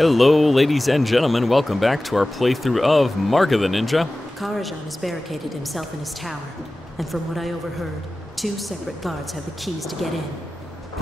Hello, ladies and gentlemen. Welcome back to our playthrough of Mark of the Ninja. Karajan has barricaded himself in his tower, and from what I overheard, two separate guards have the keys to get in.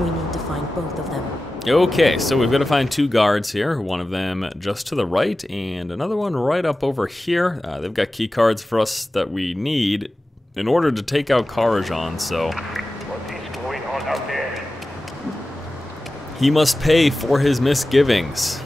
We need to find both of them. Okay, so we've got to find two guards here. One of them just to the right, and another one right up over here. Uh, they've got key cards for us that we need in order to take out Karajan, so What is going on out there? he must pay for his misgivings.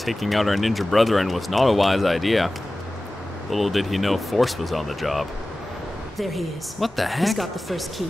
Taking out our ninja brethren was not a wise idea. Little did he know Force was on the job. There he is. What the heck? He's got the first key.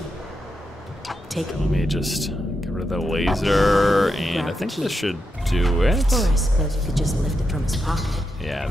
Take it. Let me just get rid of the laser, and I think this should do it. Or I suppose you could just lift it from his pocket. Yeah,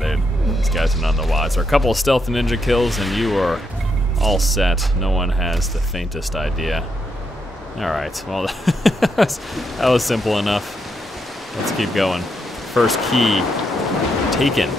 these guys are none the wiser. A couple of stealth ninja kills, and you are all set. No one has the faintest idea. All right, well, that was simple enough. Let's keep going. First key taken.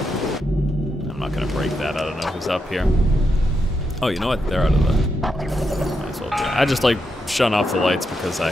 I'm not gonna break that. I don't know who's up here. Oh, you know what? They're out of the. Might as well. I just like shutting off the lights because I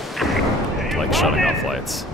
like shutting off lights.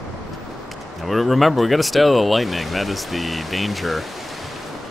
Now, remember, we got to stay out of the lightning. That is the danger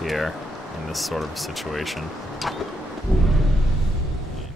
here in this sort of situation. And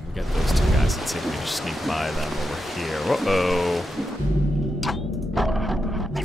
we got those two guys. Let's see if we can just sneak by them over here. Uh-oh. There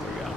we go.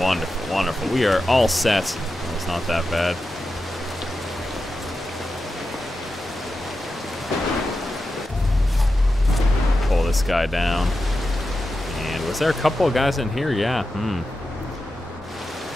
Wonderful, wonderful. We are all set. Well, it's not that bad. Pull this guy down. And was there a couple of guys in here? Yeah. Hmm.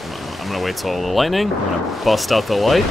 I'm gonna- I'm gonna wait till the lightning. I'm gonna bust out the light.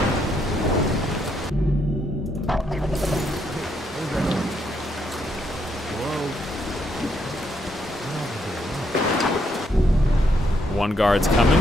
One guard's coming.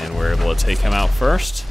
And we're able to take him out first.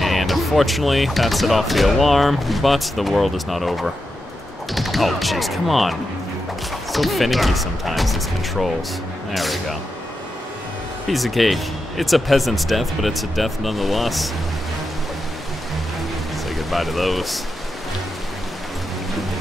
And unfortunately, that set off the alarm, but the world is not over. Oh, jeez, come on. So finicky sometimes, these controls. There we go. Piece of cake. It's a peasant's death, but it's a death nonetheless. Say goodbye to those.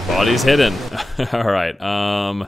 Body's hidden. Alright, um,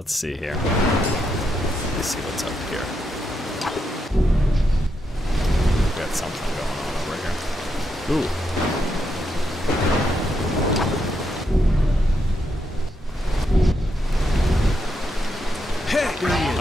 let's see here. Let's see what's up here. We got something going on over here. Ooh.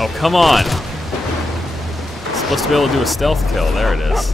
Oh, come on. Supposed to be able to do a stealth kill. There it is.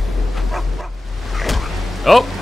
Oh!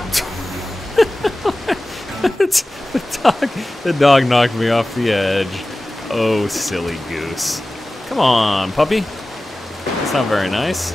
The dog, the dog knocked me off the edge. Oh, silly goose. Come on, puppy. That's not very nice.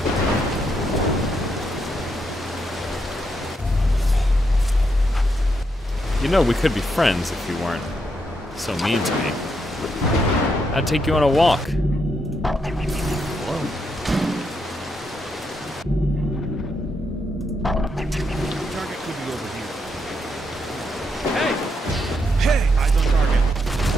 You know, we could be friends if you weren't so mean to me. I'd take you on a walk.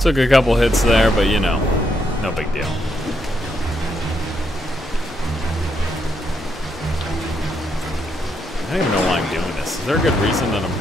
Took a couple hits there, but you know, no big deal. I don't even know why I'm doing this. Is there a good reason that I'm...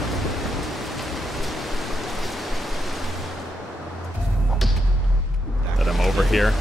That I'm over here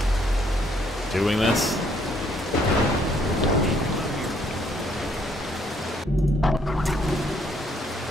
doing this? I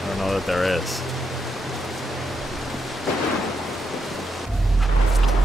don't know that there is.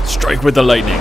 Strike with the lightning.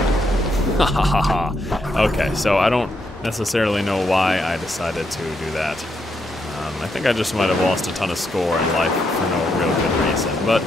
Ha ha ha. Okay, so I don't necessarily know why I decided to do that. Um, I think I just might have lost a ton of score in life for no real good reason, but,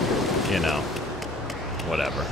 you know, whatever.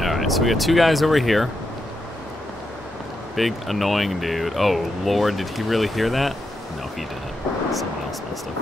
Alright, so we got two guys over here. Big annoying dude. Oh lord, did he really hear that? No, he didn't. Someone else must have.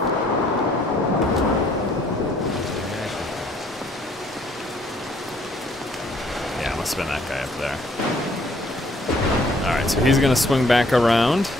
Yeah, must have been that guy up there. Alright, so he's gonna swing back around.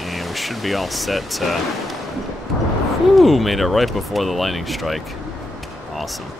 And we should be all set to... Whew, made it right before the lightning strike. Awesome.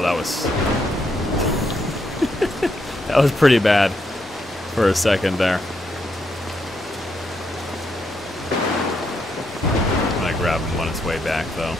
Well, that was... that was pretty bad for a second there. I'm gonna grab him on his way back, though.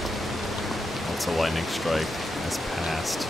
Once a lightning strike has passed.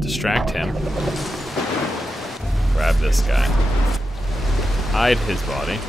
Distract him. Grab this guy. Hide his body.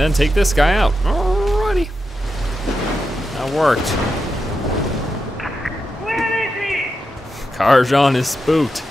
And then take this guy out. Alrighty. That worked. Where is he? Karajan is spooked.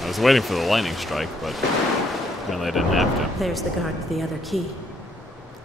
I was waiting for the lightning strike, but apparently I didn't have to. There's the guard with the other key.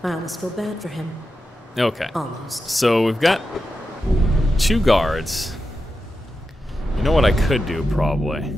I almost feel bad for him. Okay. Almost. So we've got two guards. You know what I could do, probably?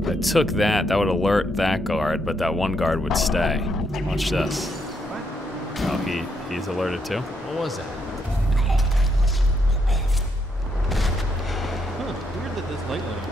If I took that, that would alert that guard, but that one guard would stay. Watch this. Oh, he, he's alerted too? What was that? Huh, weird that this light went on.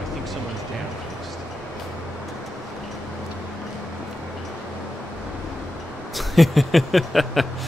I think someone's down.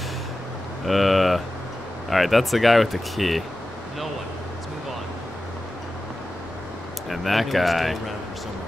Uh, Alright, that's the guy with the key. No one. Let's move on. And that guy. Still around here somewhere.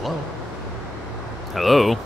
Hello. Hello?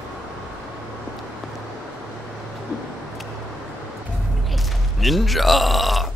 Ninja!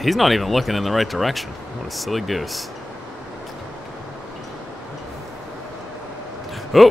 He's not even looking in the right direction. What a silly goose. Oh!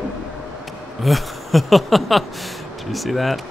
Did you see that?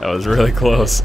That was really close.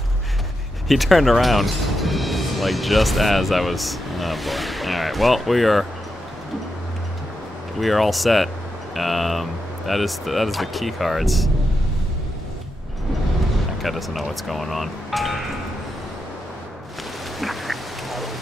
he turned around like just as I was. Oh boy! All right. Well, we are we are all set. Um, that is the, that is the key cards. That guy doesn't know what's going on.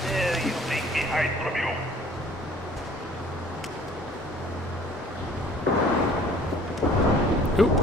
There you think he hides from you. Oop. All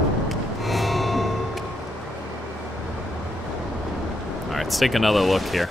right, let's take another look here.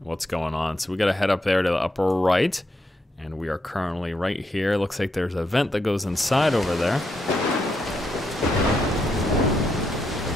What's going on? So we got to head up there to the upper right, and we are currently right here. Looks like there's a vent that goes inside over there.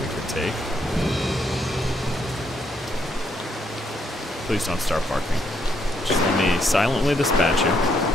We could take. Please don't start barking. Just let me silently dispatch you.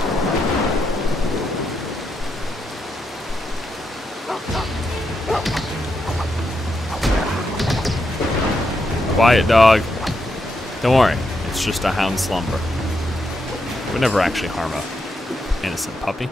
Quiet, dog. Don't worry, it's just a hound slumber. Would never actually harm a innocent puppy.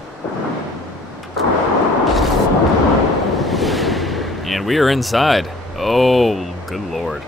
And we are inside. Oh, good lord.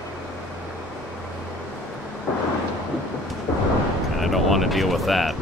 Kinda don't want to deal with that.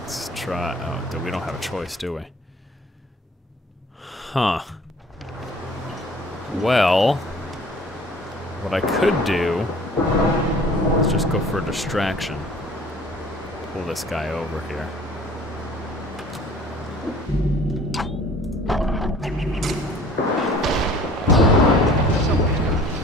Let's try. Oh, we don't have a choice, do we? Huh. Well, what I could do is just go for a distraction. Pull this guy over here.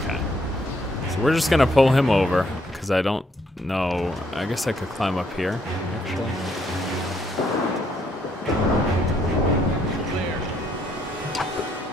Okay. So we're just gonna pull him over, because I don't know. I guess I could climb up here, actually.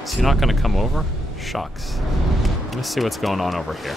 Is he not gonna come over? Shucks. Let's see what's going on over here.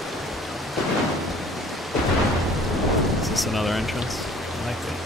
Is this another entrance? I think.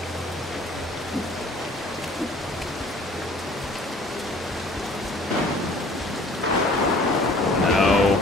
No.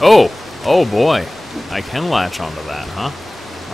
Oh! Oh boy. I can latch onto that, huh?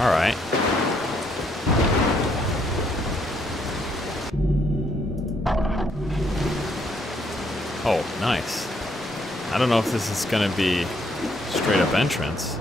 Alright. Oh, nice. I don't know if this is gonna be straight up entrance.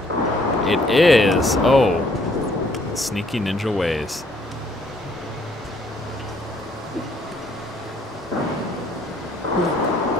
It is. Oh. Sneaky ninja ways.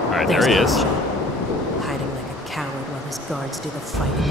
Alright, there he is. Hiding like a coward while his guards do the fighting.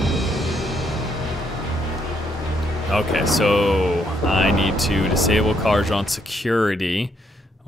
Okay, so I need to disable Karajan's security.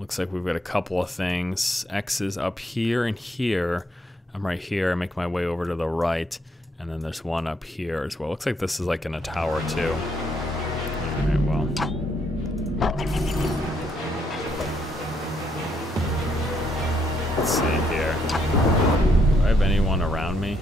Looks like we've got a couple of things. X is up here and here. I'm right here. I make my way over to the right. And then there's one up here as well. Looks like this is like in a tower too. Alright, well. Let's see here. Do I have anyone around me?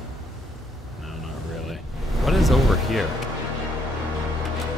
No, not really. What is over here?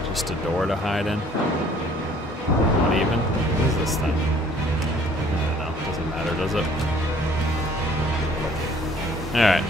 Just a door to hide in? Not even? What is this thing? Matter, does it? Alright.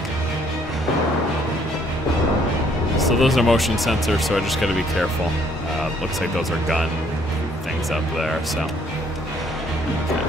So those are motion sensors, so I just gotta be careful. Uh, looks like those are gun things up there, so. Okay.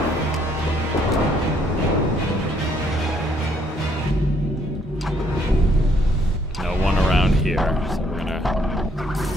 No one around here, so we're gonna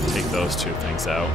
take those two things out.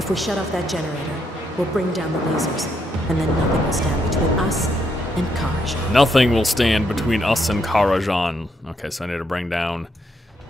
If we shut off that generator, we'll bring down the lasers, and then nothing will stand between us and Karajan. Nothing will stand between us and Karajan. Okay, so I need to bring down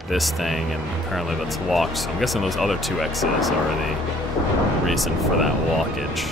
this thing, and apparently that's locked. So I'm guessing those other two X's are the reason for that lockage.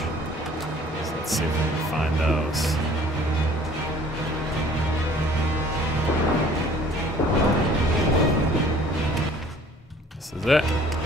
So let's see if we can find those. This is it.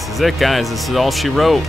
This is it, guys. This is all she wrote.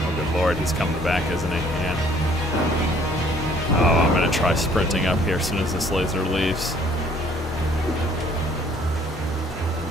Oh, good lord, he's coming back, isn't he? Man. Oh, I'm gonna try sprinting up here as soon as this laser leaves.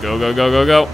Go, go, go, go, go.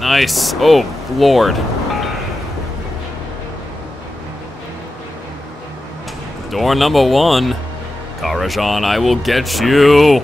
Nice. Oh, lord. Door number one. Karajan, I will get you.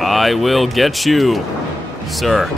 I will get you, sir.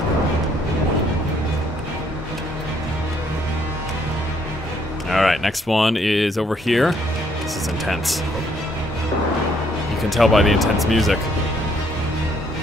All right, next one is over here. This is intense. You can tell by the intense music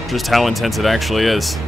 just how intense it actually is.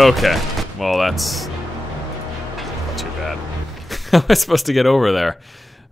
Okay, well that's too bad. How am I supposed to get over there?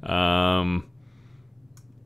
Um,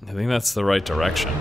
I think that's the right direction.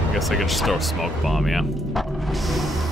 I guess I could just throw a smoke bomb, yeah.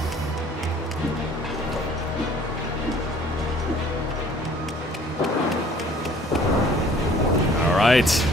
Right.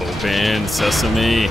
Open sesame.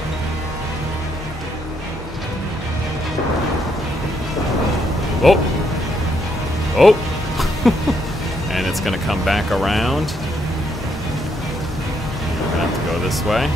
Oh. Oh. and it's gonna come back around. Gonna have to go this way.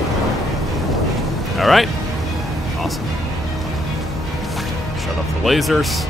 All right. Awesome. Shut off the lasers.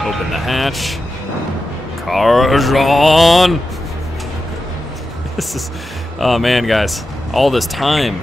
Open the hatch. Karajan. This is, oh man, guys, all this time.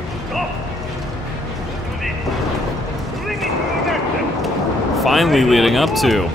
Finally leading up to.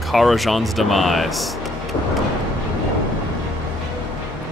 Karajan's demise.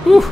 Whew.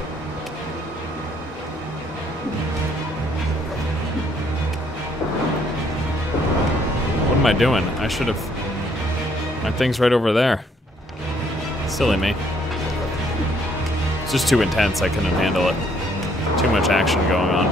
What am I doing? I should have. My thing's right over there. Silly me. It's just too intense. I couldn't handle it. Too much action going on.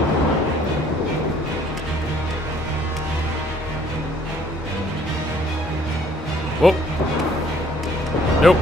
Whoa. Nope.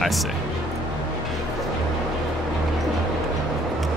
I see.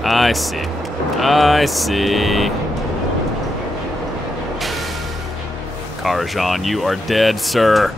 I see. I see. Karajan, you are dead, sir.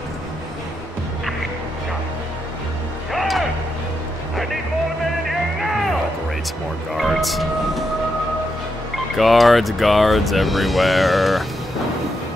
Guards, guards everywhere.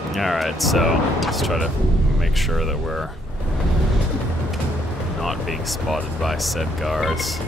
Alright, so let's try to make sure that we're not being spotted by said guards.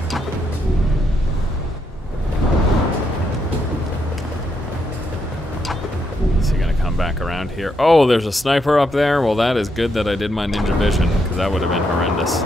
Is he gonna come back around here? Oh, there's a sniper up there? Well, that is good that I did my ninja vision, because that would have been horrendous.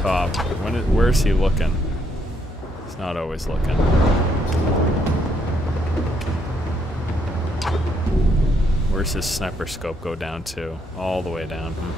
Top. When is, where's he looking? He's not always looking. Where's his sniper scope go down to? All the way down. Hmm.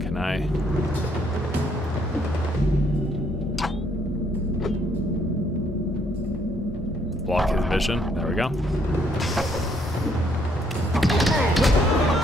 Can I? Block his vision. There we go.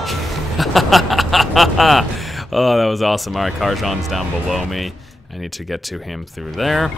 oh, that was awesome. All right, Karajan's down below me. I need to get to him through there.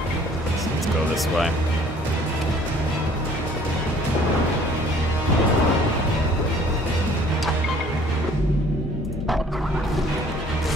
So let's go this way.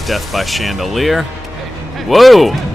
Death by chandelier. Whoa!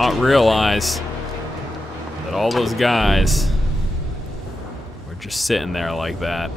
Not realize that all those guys were just sitting there like that.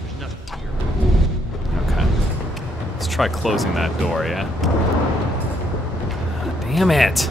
There's nothing here. Okay. Let's try closing that door, yeah? Ah, Damn it!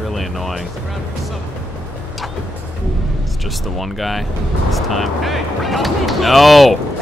Really annoying. Surrounded with someone. It's just the one guy this time. Hey! Help me! No!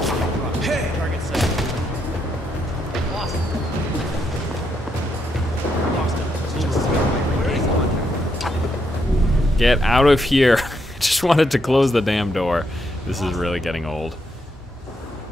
Get out of here. I just wanted to close the damn door. This is really getting old.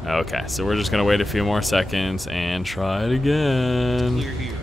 Okay, so we're just gonna wait a few more seconds and try it again. Here.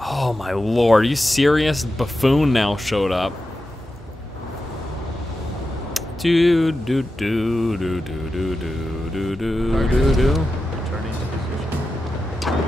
Oh my lord, are you serious? Buffoon now showed up. Do do do do do do do do do do do. Returning to position.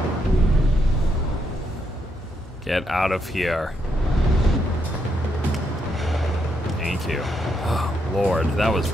Get out of here. Thank you. Oh lord, that was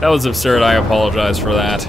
that was absurd. I apologize for that.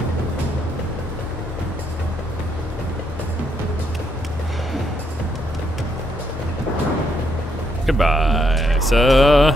Goodbye, sir.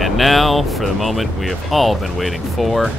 And now, for the moment we have all been waiting for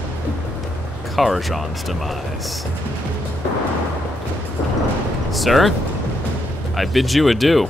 Karajan's demise. Sir, I bid you adieu.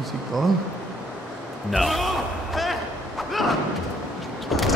Is he gone? No.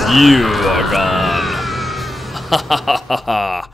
You are gone. Ha ha ha ha.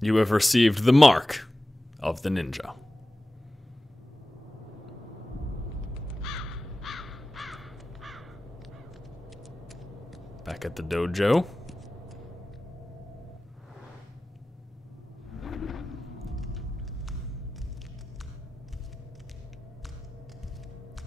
You have received the mark of the ninja. Back at the dojo.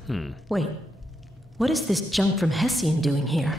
Hmm. Wait, what is this junk from Hessian doing here?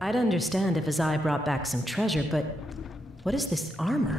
I'd understand if Azai brought back some treasure, but what is this armor?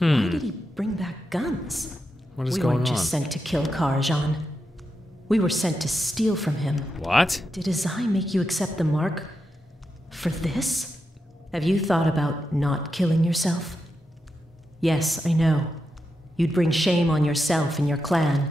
Why hmm. did he bring back guns? What is we going weren't just sent to kill Karajan. We were sent to steal from him. What? Did Azai make you accept the mark for this? Have you thought about not killing yourself? Yes, I know. You'd bring shame on yourself and your clan.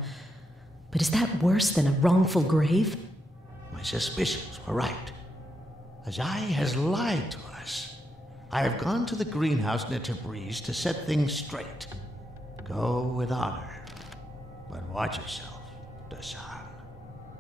But is that worse than a wrongful grave? My suspicions were right. Azai has lied to us. I have gone to the greenhouse near Tabriz to set things straight. Go with honor. But watch yourself, Dasan.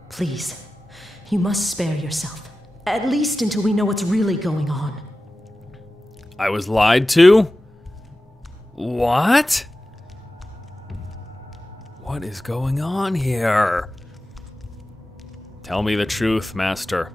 Please, you must spare yourself. At least until we know what's really going on. I was lied to? What? What is going on here? Tell me the truth, Master.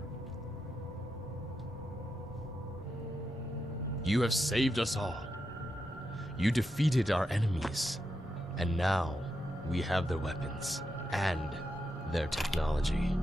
You have saved us all. You defeated our enemies. And now we have their weapons and their technology.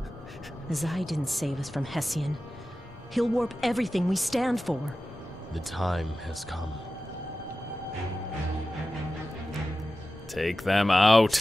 Azai didn't save us from Hessian. He'll warp everything we stand for. The time has come. Take them out.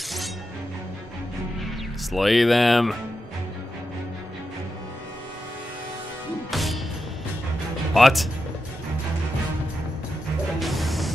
Slay them. What?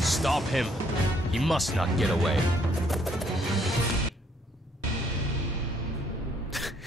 Stop him. He must not get away.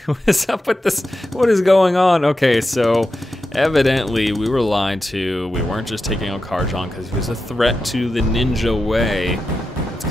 what is up with this? What is going on? Okay, so evidently we were lied to. We weren't just taking out Karajan because he was a threat to the ninja way.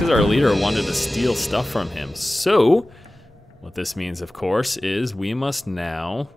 Because our leader wanted to steal stuff from him. So, what this means, of course, is we must now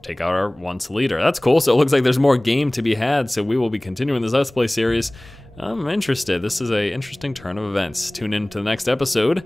take out our once leader. That's cool. So it looks like there's more game to be had. So we will be continuing this Let's Play series. I'm interested. This is a interesting turn of events. Tune in to the next episode.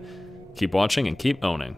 Keep watching and keep owning.